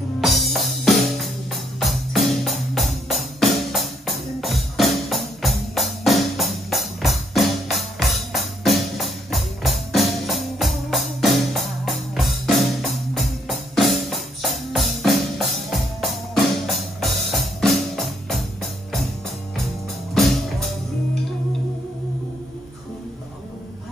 Thank you.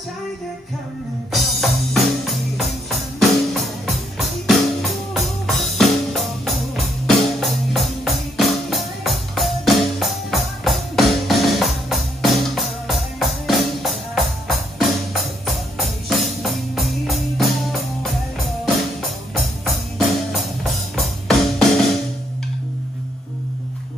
再也看不到。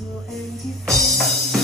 Little 84.